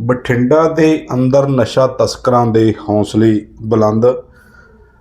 ਬਠਿੰਡਾ ਦੇ ਅੰਦਰ ਨਸ਼ਾ ਤਸਕਰਾਂ ਦੇ ਹੌਸਲੇ ਬੁਲੰਦ।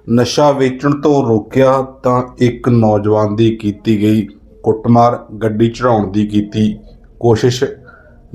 ਨਸ਼ਾ ਵੇਚਣ ਤੋਂ ਰੋਕਿਆ ਤਾਂ ਇੱਕ ਨੌਜਵਾਨ ਦੀ ਕੀਤੀ ਗਈ ਕੁੱਟਮਾਰ, ਗੱਡੀ ਚੜਾਉਣ ਦੀ ਕੀਤੀ ਕੋਸ਼ਿਸ਼,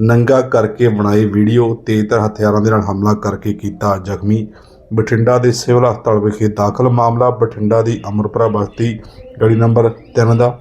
ਨੰਗਾ ਕਰਕੇ ਬਣਾਈ ਵੀਡੀਓ ਤੇਜ਼ਧਾਰ ਹਥਿਆਰਾਂ ਦੇ ਨਾਲ ਹਮਲਾ ਕਰਕੇ ਕੀਤਾ ਜ਼ਖਮੀ। ਬਠਿੰਡਾ ਦੇ ਸਿਵਲ ਹਸਪਤਾਲ ਵਿਖੇ ਦਾਖਲ ਮਾਮਲਾ, ਬਠਿੰਡਾ ਦੀ ਅਮਰਪੁਰਾ ਬਸਤੀ, ਗਲੀ ਨੰਬਰ 3 ਦਾ।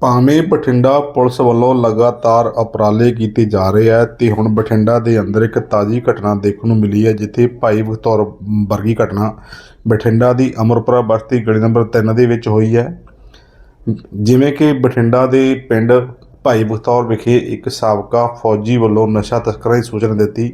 ਭਾਵੇਂ ਬਠਿੰਡਾ ਪੁਲਿਸ ਵੱਲੋਂ ਲਗਾਤਾਰ ਉਪਰਾਲੇ ਕੀਤੇ ਜਾ ਰਹੇ ਹੈ ਤੇ ਹੁਣ ਬਠਿੰਡਾ ਦੇ ਅੰਦਰ ਇੱਕ ਤਾਜ਼ੀ ਘਟਨਾ ਦੇਖਣ ਨੂੰ ਮਿਲੀ ਹੈ, ਜਿੱਥੇ ਭਾਈ ਬਖਤੌਰ ਵਰਗੀ ਘਟਨਾ ਬਠਿੰਡਾ ਦੀ ਅਮਰਪੁਰਾ ਬਸਤੀ ਗਲੀ ਨੰਬਰ 3 ਦੇ ਵਿੱਚ ਹੋਈ ਹੈ। ਜਿਵੇਂ ਕਿ ਬਠਿੰਡਾ ਦੇ ਪਿੰਡ ਭਾਈ ਬਖਤੌਰ ਵਿਖੇ ਇੱਕ ਸਾਬਕਾ ਫੌਜੀ ਵੱਲੋਂ ਨਸ਼ਾ ਤਸਕਰਾਂ ਦੀ ਸੂਚਨਾ ਦਿੱਤੀ,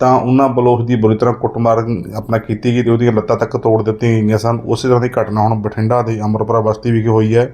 ਤਾਂ ਉਹਨਾਂ ਵੱਲੋਂ ਉਸ ਦੀ ਬੁਰੀ ਤਰ੍ਹਾਂ ਕੁੱਟਮਾਰ ਆਪਣਾ ਕੀਤੀ ਗਈ ਤੇ ਉਹਦੀਆਂ ਲੱਤਾਂ ਤੱਕ ਤੋੜ ਦਿੱਤੀਆਂ ਗਈਆਂ ਸਨ। ਉਸੇ ਤਰ੍ਹਾਂ ਦੀ ਘਟਨਾ ਹੁਣ ਬਠਿੰਡਾ ਦੇ ਅਮਰਪੁਰਾ ਬਸਤੀ ਵਿਖੇ ਹੋਈ ਹੈ।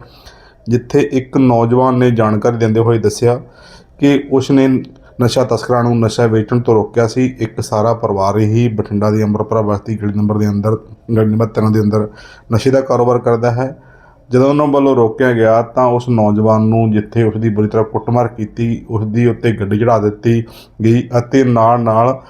ਜਿੱਥੇ ਇੱਕ ਨੌਜਵਾਨ ਨੇ ਜਾਣਕਾਰੀ ਦਿੰਦੇ ਹੋਏ ਦੱਸਿਆ ਕਿ ਉਸ ਨੇ ਨਸ਼ਾ ਤਸਕਰਾਂ ਨੂੰ ਨਸ਼ਾ ਵੇਚਣ ਤੋਂ ਰੋਕਿਆ ਸੀ। ਇੱਕ ਸਾਰਾ ਪਰਿਵਾਰ ਹੀ ਬਠਿੰਡਾ ਦੀ ਅੰਮ੍ਰਿਤਪੁਰਾ ਬਸਤੀ ਗਲੀ ਨੰਬਰ ਦੇ ਅੰਦਰ, ਗਲੀ ਨੰਬਰ 3 ਦੇ ਅੰਦਰ ਨਸ਼ੇ ਦਾ ਕਾਰੋਬਾਰ ਕਰਦਾ ਹੈ। ਜਦੋਂ ਉਹਨਾਂ ਵੱਲੋਂ ਰੋਕਿਆ ਗਿਆ ਤਾਂ ਉਸ ਨੌਜਵਾਨ ਨੂੰ ਜਿੱਥੇ ਉਸ ਦੀ ਬੁਰੀ ਤਰ੍ਹਾਂ ਕੁੱਟਮਾਰ ਕੀਤੀ ਉਸ ਦੀ ਉੱਤੇ ਗੱਡੀ ਚੜਾ ਦਿੱਤੀ ਗਈ ਅਤੇ ਨਾਲ ਨਾਲ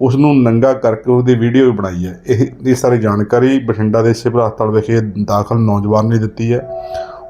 ਉਸ ਨੂੰ ਨੰਗਾ ਕਰਕੇ ਉਹਦੀ ਵੀਡੀਓ ਵੀ ਬਣਾਈ ਹੈ। ਇਹ ਇਹ ਸਾਰੀ ਜਾਣਕਾਰੀ ਬਠਿੰਡਾ ਦੇ ਸਿਵਲ ਹਸਪਤਾਲ ਵਿਖੇ ਦਾਖਲ ਨੌਜਵਾਨ ਨੇ ਦਿੱਤੀ ਹੈ।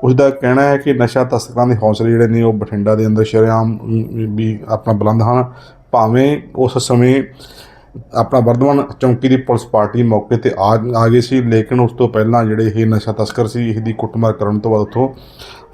ਉਸ ਦਾ ਕਹਿਣਾ ਹੈ ਕਿ ਨਸ਼ਾ ਤਸਕਰਾਂ ਦੇ ਹੌਸਲੇ ਜਿਹੜੇ ਨੇ ਉਹ ਬਠਿੰਡਾ ਦੇ ਅੰਦਰ ਸ਼ਰੇਆਮ ਵੀ ਆਪਣਾ ਬੁਲੰਦ ਹਨ। ਭਾਵੇਂ ਉਸ ਸਮੇਂ ਆਪਣਾ ਵਰਧਮਾਨ ਚੌਂਕੀ ਦੀ ਪੁਲਿਸ ਪਾਰਟੀ ਮੌਕੇ ਤੇ ਆ ਆ ਗਈ ਸੀ, ਲੇਕਿਨ ਉਸ ਤੋਂ ਪਹਿਲਾਂ ਜਿਹੜੇ ਇਹ ਨਸ਼ਾ ਤਸਕਰ ਸੀ ਇਹਦੀ ਕੁੱਟਮਾਰ ਕਰਨ ਤੋਂ ਬਾਅਦ ਉੱਥੋਂ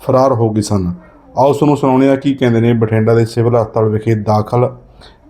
ਫਰਾਰ ਹੋ ਗਏ ਸਨ। ਆਓ ਤੁਹਾਨੂੰ ਸੁਣਾਉਂਦੇ ਹਾਂ ਕੀ ਕਹਿੰਦੇ ਨੇ ਬਠਿੰਡਾ ਦੇ ਸਿਵਲ ਹਸਪਤਾਲ ਵਿਖੇ ਦਾਖਲ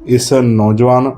ਇਸ ਨੌਜਵਾਨ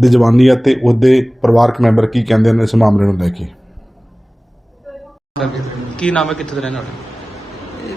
ਦੀ ਜਵਾਨੀ ਅਤੇ ਉਹਦੇ ਪਰਿਵਾਰਕ ਮੈਂਬਰ ਕੀ ਕਹਿੰਦੇ ਨੇ ਇਸ ਮਾਮਲੇ ਨੂੰ ਲੈ ਕੇ। ਕੀ ਨਾਮ ਹੈ? ਕਿੱਥੇ ਦੇ ਰਹਿਣ ਵਾਲੇ ਇਹ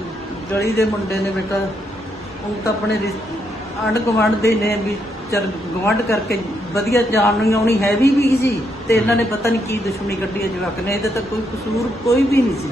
ਗਲੀ ਦੇ ਮੁੰਡੇ ਨੇ ਬੇਟਾ ਉਹ ਤਾਂ ਆਪਣੇ ਆਂਢ ਗੁਆਂਢ ਦੇ ਨੇ ਵੀ ਚਰ ਗਵਾਂਢ ਕਰਕੇ ਵਧੀਆ ਜਾਣ ਨੂੰ ਆਉਣੀ ਹੈਵੀ ਵੀ ਸੀ ਤੇ ਇਹਨਾਂ ਨੇ ਪਤਾ ਨਹੀਂ ਕੀ ਦੁਸ਼ਮਣੀ ਕੱਢੀ ਹੈ ਜਵਾਕ ਨੇ ਇਹਦੇ ਤਾਂ ਕੋਈ ਕਸੂਰ ਕੋਈ ਵੀ ਨਹੀਂ ਸੀ।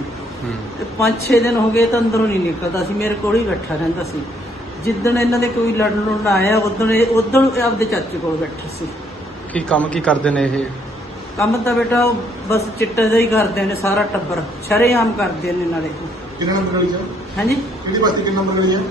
ਤੇ ਪੰਜ ਛੇ ਦਿਨ ਹੋ ਗਏ ਤਾਂ ਅੰਦਰੋਂ ਨਹੀਂ ਨਿਕਲਦਾ ਸੀ ਮੇਰੇ ਕੋਲ ਹੀ ਬੈਠਾ ਰਹਿੰਦਾ ਸੀ। ਜਿੱਦਣ ਇਹਨਾਂ ਦੇ ਕੋਈ ਲੜਨ ਲੁੜਨ ਆਇਆ ਉਦੋਂ ਉਦੋਂ ਆਪਦੇ ਚਾਚੇ ਕੋਲ ਬੈਠਾ ਸੀ। ਕੀ ਕੰਮ ਕੀ ਕਰਦੇ ਨੇ ਇਹ? ਕੰਮ ਤਾਂ ਬੇਟਾ ਉਹ ਬਸ ਚਿੱਟਾ ਜਿਹਾ ਹੀ ਕਰਦੇ ਨੇ ਸਾਰਾ ਟੱਬਰ। ਸ਼ਰੇਆਮ ਕਰਦੇ ਨੇ ਨਾਲੇ। ਕਿੰਨਾ ਨੰਬਰ ਗਲੀ ਹੈ ਹਾਂਜੀ? ਕਿਹੜੀ ਬਸਤੀ ਕਿੰਨਾ ਨੰਬਰ ਗਲੀ ਹੈ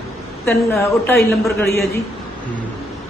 ਤਿੰਨ ਉਹ ਢਾਈ ਨੰਬਰ ਗਲੀ ਹੈ ਜੀ।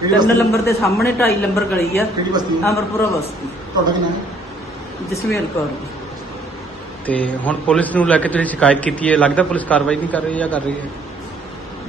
ਤਿੰਨ ਨੰਬਰ ਦੇ ਸਾਹਮਣੇ ਢਾਈ ਨੰਬਰ ਗਲੀ ਆ। ਕਿਹੜੀ ਬਸਤੀ ਅਮਰਪੁਰਾ ਬਸਤੀ ਤੁਹਾਡਾ ਕੀ ਨਾਮ ਹੈ? ਜਸਵੀਰ ਕੌਰ। ਜੀ। ਤੇ ਹੁਣ ਪੁਲਿਸ ਨੂੰ ਲੈ ਕੇ ਤੁਸੀਂ ਸ਼ਿਕਾਇਤ ਕੀਤੀ ਹੈ? ਲੱਗਦਾ ਪੁਲਿਸ ਕਾਰਵਾਈ ਨਹੀਂ ਕਰ ਰਹੀ ਜਾਂ ਕਰ ਰਹੀ ਹੈ?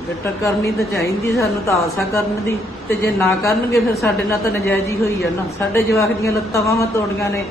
ਬੇਟਾ ਕਰਨੀ ਤਾਂ ਚਾਹੀਦੀ ਸਾਨੂੰ ਤਾਂ ਆਸਾ ਕਰਨ ਦੀ, ਤੇ ਜੇ ਨਾ ਕਰਨਗੇ ਫਿਰ ਸਾਡੇ ਨਾਲ ਤਾਂ ਨਜਾਇਜ਼ ਹੀ ਹੋਈ ਆ ਨਾ। ਸਾਡੇ ਜਵਾਕ ਦੀਆਂ ਲੱਤਾਂ ਬਾਹਾਂ ਤੋੜੀਆਂ ਨੇ,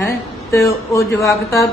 ਹੈ? ਤੇ ਉਹ ਜਵਾਕ ਤਾਂ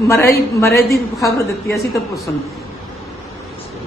ਮਰੇ ਹੀ ਮਰੇ ਦੀ ਖਬਰ ਦਿੱਤੀ ਅਸੀਂ ਤਾਂ ਪੁੱਛਣ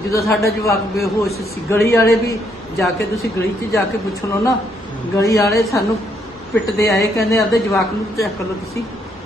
ਜਦੋਂ ਸਾਡਾ ਜਵਾਕ ਬੇਹੋਸ਼ ਸੀ, ਗਲੀ ਵਾਲੇ ਵੀ ਜਾ ਕੇ ਤੁਸੀਂ ਗਲੀ 'ਚ ਜਾ ਕੇ ਪੁੱਛ ਲਓ ਨਾ, ਗਲੀ ਵਾਲੇ ਸਾਨੂੰ ਪਿੱਟਦੇ ਆਏ, ਕਹਿੰਦੇ, ਆਪਦੇ ਜਵਾਕ ਨੂੰ ਚੱਕ ਲਓ ਤੁਸੀਂ।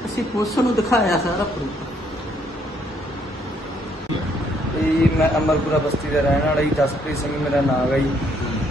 ਅਸੀਂ ਪੁਲਿਸ ਨੂੰ ਦਿਖਾਇਆ ਸਾਰਾ ਪ੍ਰੂਫ। ਇਹ ਮੈਂ ਅਮਰਪੁਰਾ ਬਸਤੀ ਦਾ ਰਹਿਣ ਵਾਲਾ ਜੀ, ਜਸਪ੍ਰੀਤ ਸਿੰਘ ਮੇਰਾ ਨਾਮ ਹੈ ਜੀ।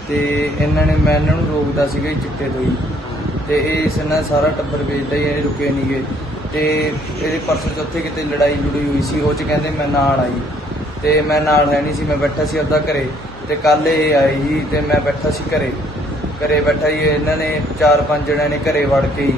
ਤੇ ਇਹਨਾਂ ਨੇ ਮੈਂ ਇਹਨਾਂ ਨੂੰ ਰੋਕਦਾ ਸੀਗਾ ਜੀ ਚਿੱਟੇ ਤੋਂ ਜੀ। ਤੇ ਇਹ ਇਸ ਨਾਲ ਸਾਰਾ ਟੱਬਰ ਵੇਚਦਾ ਹੀ ਇਹ ਰੁਕੇ ਨਹੀਂਗੇ ਤੇ ਇਹਦੇ ਪਰਸੋਂ ਚੌਥੇ ਕਿਤੇ ਲੜਾਈ ਲੜੂਈ ਹੋਈ ਸੀ, ਉਹ ਚ ਕਹਿੰਦੇ ਮੈਂ ਨਾਲ ਆਈ। ਤੇ ਮੈਂ ਨਾਲ ਹੈ ਨਹੀਂ ਸੀ, ਮੈਂ ਬੈਠਾ ਸੀ ਆਪਦਾ ਘਰੇ। ਤੇ ਕੱਲ ਇਹ ਆਏ ਜੀ, ਤੇ ਮੈਂ ਬੈਠਾ ਸੀ ਘਰੇ। ਘਰੇ ਬੈਠਾ ਜੀ, ਇਹਨਾਂ ਨੇ ਚਾਰ ਪੰਜ ਜਣਿਆਂ ਨੇ ਘਰੇ ਵੜ ਕੇ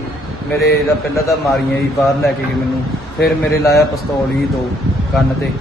ਮੇਰੇ ਦਾ ਪਹਿਲਾਂ ਤਾਂ ਮਾਰੀਆਂ ਜੀ, ਬਾਹਰ ਲੈ ਕੇ ਗਏ ਮੈਨੂੰ। ਫਿਰ ਮੇਰੇ ਲਾਇਆ ਪਿਸਤੌਲ ਜੀ ਦੋ, ਕੰਨ ਤੇ।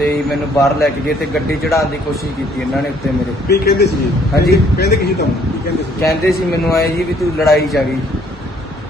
ਤੇ ਜੀ ਮੈਨੂੰ ਬਾਹਰ ਲੈ ਕੇ ਗਏ ਤੇ ਗੱਡੀ ਚੜਾਉਣ ਦੀ ਕੋਸ਼ਿਸ਼ ਕੀਤੀ ਇਹਨਾਂ ਨੇ ਉੱਤੇ ਮੇਰੇ। ਕੀ ਕਹਿੰਦੇ ਸੀ ਹਾਂਜੀ। ਕਹਿੰਦੇ ਕੀ ਸੀ ਤੁਹਾਨੂੰ ਕੀ ਕਹਿੰਦੇ ਸੀ ਕਹਿੰਦੇ ਸੀ ਮੈਨੂੰ ਆਏ ਜੀ ਵੀ ਤੂੰ ਲੜਾਈ ਚ ਆ ਗਈ।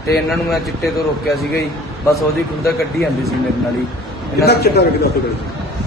ਤੇ ਇਹਨਾਂ ਨੂੰ ਮੈਂ ਚਿੱਟੇ ਤੋਂ ਰੋਕਿਆ ਸੀਗਾ ਜੀ। ਬਸ ਉਹਦੀ ਖੁੰਦਾ ਕੱਢੀ ਜਾਂਦੀ ਸੀ ਮੇਰੇ ਨਾਲ ਹੀ। ਕਿੰਨਾ ਇਹਨਾਂ ਕੁ ਚਿੱਟਾ ਰੱਖਦਾ ਉੱਥੇ ਗਲੀ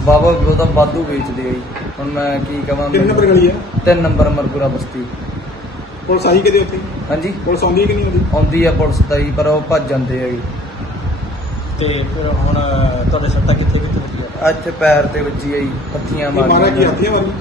ਬਾਬਾ ਉਹ ਤਾਂ ਵਾਧੂ ਵੇਚਦੇ ਆ ਜੀ। ਹੁਣ ਮੈਂ ਕੀ ਕਹਾਂ ਕਿੰਨੇ ਨੰਬਰ ਗਲੀ ਹੈ ਤਿੰਨ ਨੰਬਰ ਮਰਪੁਰਾ ਬਸਤੀ। ਪੁਲਿਸ ਆਈ ਕਦੇ ਉੱਥੇ? ਹਾਂਜੀ। ਪੁਲਿਸ ਆਉਂਦੀ ਹੈ ਕਿ ਨਹੀਂ ਆਉਂਦੀ? ਆਉਂਦੀ ਆ ਪੁਲਿਸ ਤਾਂ ਜੀ ਪਰ ਉਹ ਭੱਜ ਜਾਂਦੇ ਆ ਜੀ। ਤੇ ਫਿਰ ਹੁਣ ਤੁਹਾਡੇ ਸੱਟਾਂ ਕਿੱਥੇ ਕਿੱਥੇ ਲੱਗੀਆਂ? ਅੱਜ ਪੈਰ ਤੇ ਵੱਜੀ ਆ ਹੱਥੀਆਂ ਇਹ ਮਾਰਿਆ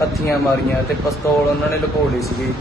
ਕੀ ਮਾਰੀਆਂ ਤੇ ਪਿਸਤੌਲ ਉਹਨਾਂ ਨੇ ਲੁਕੋ ਲਈ ਸੀਗੀ।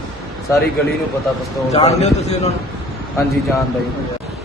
ਸਾਰੀ ਗਲੀ ਨੂੰ ਪਤਾ ਪਿਸਤੌਲ ਦਾ। ਜਾਣਦੇ ਹੋ ਤੁਸੀਂ ਉਹਨਾਂ ਨੂੰ? ਹਾਂਜੀ ਜਾਣਦਾ ਜੀ।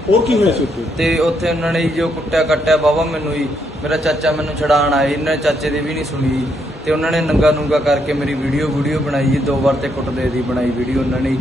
ਹੋਰ ਕੀ ਹੋਇਆ ਸੀ ਉੱਥੇ? ਤੇ ਉੱਥੇ ਉਹਨਾਂ ਨੇ ਜੀ ਕੁੱਟਿਆ ਕੱਟਿਆ ਬਾਬਾ ਮੈਨੂੰ ਹੀ ਮੇਰਾ ਚਾਚਾ ਮੈਨੂੰ ਛਡਾਣ ਆਏ ਇਹਨਾਂ ਨੇ ਚਾਚੇ ਦੀ ਵੀ ਨਹੀਂ ਸੁਣੀ। ਤੇ ਉਹਨਾਂ ਨੇ ਨੰਗਾ ਨੂੰਗਾ ਕਰਕੇ ਮੇਰੀ ਵੀਡੀਓ ਵੀਡੀਓ ਬਣਾਈ ਜੀ ਦੋ ਵਾਰ ਤੇ ਕੁੱਟਦੇ ਦੀ ਬਣਾਈ ਵੀਡੀਓ ਉਹਨਾਂ ਨੇ।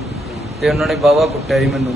ਤੇ ਉਹਨਾਂ ਨੇ ਬਾਬਾ ਕੁੱਟਿਆ ਜੀ ਮੈਨੂੰ।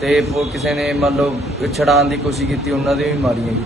ਤੇ ਉਹ ਕਿਸੇ ਨੇ ਮੰਨ ਲਓ ਛਡਾਣ ਦੀ ਕੋਸ਼ਿਸ਼ ਕੀਤੀ ਉਹਨਾਂ ਦੇ ਵੀ ਮਾਰੀਆਂ ਜੀ।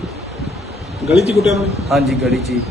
ਗਲੀ 'ਚ ਕੁੱਟਿਆ ਉਹਨੇ? ਹਾਂਜੀ ਗਲੀ 'ਚ ਹੀ।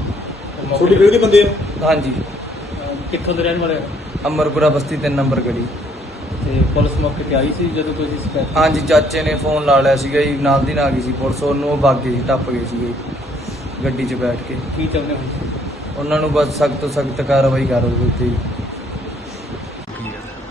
ਛੋਟੀ ਗਲੀ ਦੇ ਬੰਦੇ ਆ? ਹਾਂਜੀ। ਕਿੱਥੋਂ ਦੇ ਰਹਿਣ ਵਾਲੇ ਹੋ? ਅਮਰਪੁਰਾ ਬਸਤੀ 3 ਨੰਬਰ ਗਲੀ। ਤੇ ਪੁਲਿਸ ਮੌਕੇ ਤੇ ਆਈ ਸੀ ਜਦੋਂ ਕੋਈ ਸ਼ਿਕਾਇਤ ਹਾਂਜੀ ਚਾਚੇ ਨੇ ਫੋਨ ਲਾ ਲਿਆ ਸੀਗਾ ਜੀ ਨਾਲ ਦੀ ਨਾਲ ਆ ਗਈ ਸੀ ਪੁਲਿਸ। ਉਹਨੂੰ ਉਹ ਭੱਗ ਗਏ ਸੀ ਟੱਪ ਗਏ ਸੀਗੇ ਗੱਡੀ 'ਚ ਬੈਠ ਕੇ। ਕੀ ਚਾਹੁੰਦੇ ਹੋ ਉਹਨਾਂ ਨੂੰ ਬਸ ਸਖਤ ਤੋਂ ਸਖਤ ਕਾਰਵਾਈ ਕਰੋ ਜੀ।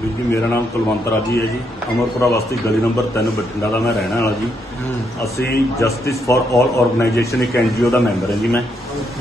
ਵੀਰ ਜੀ ਮੇਰਾ ਨਾਮ ਕੁਲਵੰਤ ਰਾਜੀ ਹੈ ਜੀ। ਅਮਰਪੁਰਾ ਬਸਤੀ ਗਲੀ ਨੰਬਰ 3 ਬਠਿੰਡਾ ਦਾ ਮੈਂ ਰਹਿਣ ਵਾਲਾ ਜੀ। ਅਸੀਂ ਜਸਟਿਸ ਫਾਰ ਆਲ ਆਰਗੇਨਾਈਜੇਸ਼ਨ ਇੱਕ ਐਨਜੀਓ ਦਾ ਮੈਂਬਰ ਹਾਂ ਜੀ ਮੈਂ।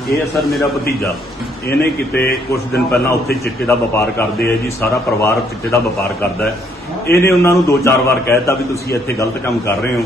ਇਹ ਸਰ ਮੇਰਾ ਭਤੀਜਾ। ਇਹਨੇ ਕਿਤੇ ਕੁਝ ਦਿਨ ਪਹਿਲਾਂ ਉੱਥੇ ਚਿੱਟੇ ਦਾ ਵਪਾਰ ਕਰਦੇ ਆ ਜੀ ਸਾਰਾ ਪਰਿਵਾਰ ਚਿੱਟੇ ਦਾ ਵਪਾਰ ਕਰਦਾ ਹੈ। ਇਹਨੇ ਉਹਨਾਂ ਨੂੰ ਦੋ ਚਾਰ ਵਾਰ ਕਹਿਤਾ ਵੀ ਤੁਸੀਂ ਇੱਥੇ ਗਲਤ ਕੰਮ ਕਰ ਰਹੇ ਹੋ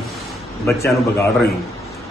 ਬੱਚਿਆਂ ਨੂੰ ਵਿਗਾੜ ਰਹੇ ਹੋ।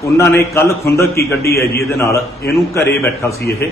ਉਹਨਾਂ ਨੇ ਕੱਲ ਖੁੰਦਕ ਕੀ ਕੱਢੀ ਹੈ ਜੀ ਇਹਦੇ ਨਾਲ? ਇਹਨੂੰ ਘਰੇ ਬੈਠਾ ਸੀ ਇਹ।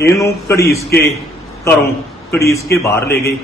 ਇਹਨੂੰ ਘੜੀਸ ਕੇ ਘਰੋਂ ਘੜੀਸ ਕੇ ਬਾਹਰ ਲੈ ਗਏ।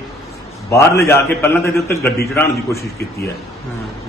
ਬਾਹਰ ਲਿਜਾ ਕੇ ਪਹਿਲਾਂ ਤਾਂ ਇਹਦੇ ਉੱਤੇ ਗੱਡੀ ਚੜਾਉਣ ਦੀ ਕੋਸ਼ਿਸ਼ ਕੀਤੀ ਹੈ।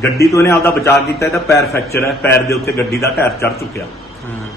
ਗੱਡੀ ਤੋਂ ਇਹਨੇ ਆਪਦਾ ਬਚਾਅ ਕੀਤਾ, ਇਹਦਾ ਪੈਰ ਫ੍ਰੈਕਚਰ ਹੈ, ਪੈਰ ਦੇ ਉੱਤੇ ਗੱਡੀ ਦਾ ਟਾਇਰ ਚੜ ਚੁੱਕਿਆ।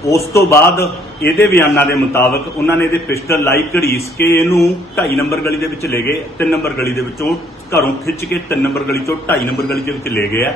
ਉਸ ਤੋਂ ਬਾਅਦ ਇਹਦੇ ਬਿਆਨਾਂ ਦੇ ਮੁਤਾਬਕ ਉਹਨਾਂ ਨੇ ਇਹਦੇ ਪਿਸਟਲ ਲਾਈ ਘੜੀਸ ਕੇ ਇਹਨੂੰ 2.5 ਨੰਬਰ ਗਲੀ ਦੇ ਵਿੱਚ ਲੈ ਗਏ 3 ਨੰਬਰ ਗਲੀ ਦੇ ਵਿੱਚੋਂ ਘਰੋਂ ਖਿੱਚ ਕੇ 3 ਨੰਬਰ ਗਲੀ ਚੋਂ 2.5 ਨੰਬਰ ਗਲੀ ਦੇ ਵਿੱਚ ਲੈ ਗਏ ਆ।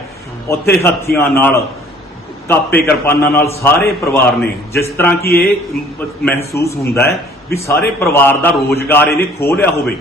ਉੱਥੇ ਹੱਥੀਆਂ ਨਾਲ, ਕਾਪੇ ਕਿਰਪਾਨਾਂ ਨਾਲ ਸਾਰੇ ਪਰਿਵਾਰ ਨੇ, ਜਿਸ ਤਰ੍ਹਾਂ ਕਿ ਇਹ ਮਹਿਸੂਸ ਹੁੰਦਾ ਹੈ ਵੀ ਸਾਰੇ ਪਰਿਵਾਰ ਦਾ ਰੋਜ਼ਗਾਰ ਇਹਨੇ ਖੋਹ ਲਿਆ ਹੋਵੇ।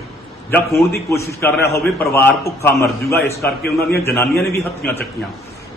ਜਾਂ ਖੋਣ ਦੀ ਕੋਸ਼ਿਸ਼ ਕਰ ਰਿਹਾ ਹੋਵੇ ਪਰਿਵਾਰ ਭੁੱਖਾ ਮਰ ਜੂਗਾ ਇਸ ਕਰਕੇ ਉਹਨਾਂ ਦੀਆਂ ਜਨਾਨੀਆਂ ਨੇ ਵੀ ਹੱਥੀਆਂ ਚੱਕੀਆਂ।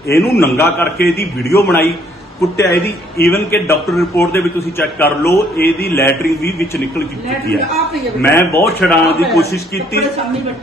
ਇਹਨੂੰ ਨੰਗਾ ਕਰਕੇ ਇਹਦੀ ਵੀਡੀਓ ਬਣਾਈ ਕੁੱਟਿਆ ਇਹਦੀ ਈਵਨ ਕਿ ਡਾਕਟਰ ਰਿਪੋਰਟ ਦੇ ਵਿੱਚ ਤੁਸੀਂ ਚੈੱਕ ਕਰ ਲਓ ਇਹਦੀ ਲੈਟਰਿੰਗ ਵੀ ਵਿੱਚ ਨਿਕਲ ਚੁੱਕੀ ਹੈ। ਮੈਂ ਬਹੁਤ ਛਡਾਉਣ ਦੀ ਕੋਸ਼ਿਸ਼ ਕੀਤੀ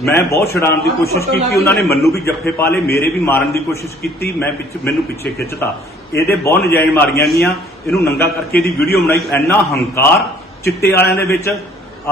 ਮੈਂ ਬਹੁਤ ਛਡਾਉਣ ਦੀ ਕੋਸ਼ਿਸ਼ ਕੀਤੀ ਉਹਨਾਂ ਨੇ ਮੈਨੂੰ ਵੀ ਜੱਫੇ ਪਾ ਲਏ ਮੇਰੇ ਵੀ ਮਾਰਨ ਦੀ ਕੋਸ਼ਿਸ਼ ਕੀਤੀ ਮੈਂ ਪਿੱਛੇ ਮੈਨੂੰ ਪਿੱਛੇ ਖਿੱਚਤਾ। ਇਹਦੇ ਬਹੁਤ ਨਜਾਇਜ਼ ਮਾਰੀਆਂ ਗਈਆਂ ਇਹਨੂੰ ਨੰਗਾ ਕਰਕੇ ਇਹਦੀ ਵੀਡੀਓ ਬਣਾਈ। ਇੰਨਾ ਹੰਕਾਰ ਚਿੱਟੇ ਵਾਲਿਆਂ ਦੇ ਵਿੱਚ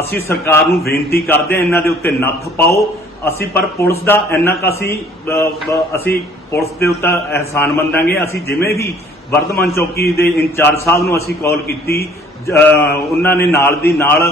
ਅਸੀਂ ਸਰਕਾਰ ਨੂੰ ਬੇਨਤੀ ਕਰਦੇ ਹਾਂ ਇਹਨਾਂ ਦੇ ਉੱਤੇ ਨੱਥ ਪਾਓ। ਅਸੀਂ ਪਰ ਪੁਲਿਸ ਦਾ ਇੰਨਾ ਕੁ ਅਸੀਂ ਅਸੀਂ ਪੁਲਿਸ ਦੇ ਉੱਤੇ ਅਹਿਸਾਨ ਮੰਨਾਂਗੇ। ਅਸੀਂ ਜਿਵੇਂ ਵੀ ਵਰਧਮਾਨ ਚੌਕੀ ਦੇ ਇੰਚਾਰਜ ਸਾਹਿਬ ਨੂੰ ਅਸੀਂ ਕਾਲ ਕੀਤੀ ਉਹਨਾਂ ਨੇ ਨਾਲ ਦੀ ਨਾਲ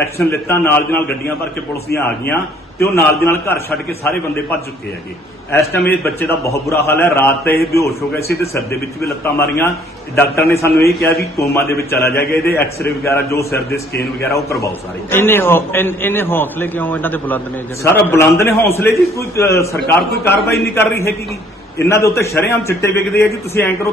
ਐਕਸ਼ਨ ਲਿੱਤਾ, ਨਾਲ ਦੀ ਨਾਲ ਗੱਡੀਆਂ ਭਰ ਕੇ ਪੁਲਿਸ ਦੀਆਂ ਆ ਗਈਆਂ। ਤੇ ਉਹ ਨਾਲ ਦੀ ਨਾਲ ਘਰ ਛੱਡ ਕੇ ਸਾਰੇ ਬੰਦੇ ਭੱਜ ਚੁੱਕੇ ਹੈਗੇ। ਇਸ ਟਾਈਮ ਇਹ ਬੱਚੇ ਦਾ ਬਹੁਤ ਬੁਰਾ ਹਾਲ ਹੈ। ਰਾਤ ਤੇ ਇਹ ਬੇਹੋਸ਼ ਹੋ ਗਿਆ ਸੀ ਤੇ ਸਿਰ ਦੇ ਵਿੱਚ ਵੀ ਲੱਤਾਂ ਮਾਰੀਆਂ। ਡਾਕਟਰ ਨੇ ਸਾਨੂੰ ਇਹ ਕਿਹਾ ਵੀ ਕੋਮਾ ਦੇ ਵਿੱਚ ਚਲਾ ਜਾਏਗਾ। ਇਹਦੇ ਐਕਸ-ਰੇ ਵਗੈਰਾ ਜੋ ਸਿਰ ਦੇ ਸਕੈਨ ਵਗੈਰਾ ਉਹ ਕਰਵਾਓ ਸਾਰੇ। ਇੰਨ- ਇੰਨੇ ਹੌਸਲੇ ਕਿਉਂ ਇਹਨਾਂ ਦੇ ਬੁਲੰਦ ਨੇ ਸਰ ਬੁਲੰਦ ਨੇ ਹੌਸਲੇ ਜੀ। ਕੋਈ ਸਰਕਾਰ ਕੋਈ ਕਾਰਵਾਈ ਨਹੀਂ ਕਰ ਰਹੀ ਹੈਗੀ। ਇਹਨਾਂ ਦੇ ਉੱਤੇ ਸ਼ਰੇਆਮ ਚਿੱਟੇ ਵਿਕਦੇ ਆ ਜੀ। ਤੁਸੀਂ ਐਂ ਕਰੋ,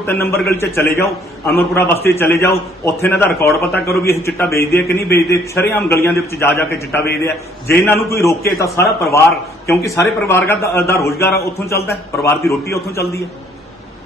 ਤਿੰਨ ਨੰਬਰ ਗਲੀ 'ਚ ਚਲੇ ਜਾਓ, ਅਮਰਪੁਰਾ ਬਸਤੀ ਚਲੇ ਜਾਓ, ਉੱਥੇ ਇਹਨਾਂ ਦਾ ਰਿਕਾਰਡ ਪਤਾ ਕਰੋ ਵੀ ਇਹ ਚਿੱਟਾ ਵੇਚਦੇ ਆ ਕਿ ਨਹੀਂ ਵੇਚਦੇ। ਸ਼ਰੇਆਮ ਗਲੀਆਂ ਦੇ ਵਿੱਚ ਜਾ ਜਾ ਕੇ ਚਿੱਟਾ ਵੇਚਦੇ ਆ। ਜੇ ਇਹਨਾਂ ਨੂੰ ਕੋਈ ਰੋਕੇ ਤਾਂ ਸਾਰਾ ਪਰਿਵਾਰ, ਕਿਉਂਕਿ ਸਾਰੇ ਪਰਿਵਾਰ ਦਾ ਦਾ ਰੋਜ਼ਗਾਰ ਉੱਥੋਂ ਚੱਲਦਾ ਹੈ। ਪਰਿਵਾਰ ਦੀ ਰੋਟੀ ਉੱਥੋਂ ਚੱਲਦੀ ਹੈ।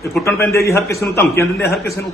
ਇਹ ਕੁੱਟਣ ਪੈਂਦੇ ਆ ਜੀ, ਹਰ ਕਿਸੇ ਨੂੰ ਧਮਕੀਆਂ ਦਿੰਦੇ ਹਰ ਕਿਸੇ ਨੂੰ।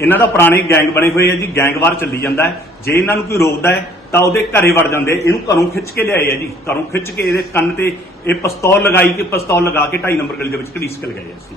ਇਹਨਾਂ ਦਾ ਪੁਰਾਣੇ ਗੈਂਗ ਬਣੇ ਹੋਏ ਆ ਜੀ, ਗੈਂਗਵਾਰ ਚੱਲੀ ਜਾਂਦਾ ਹੈ। ਜੇ ਇਹਨਾਂ ਨੂੰ ਕੋਈ ਰੋਕਦਾ ਹੈ ਤਾਂ ਉਹਦੇ ਘਰੇ ਵੜ ਜਾਂਦੇ ਇਹਨੂੰ ਘਰੋਂ ਖਿੱਚ ਕੇ ਲਿਆਏ ਆ ਜੀ। ਘਰੋਂ ਖਿੱਚ ਕੇ ਇਹਦੇ ਕੰਨ ਤੇ ਇਹ ਪਿਸਤੌਲ ਲਗਾਈ ਕਿ ਪਿਸਤੌਲ ਲਗਾ ਕੇ 2.5 ਨੰਬਰ ਗਲੀ ਦੇ ਵਿੱਚ ਘੜੀਸ ਕੇ ਲਗਾਏ ਅਸੀਂ।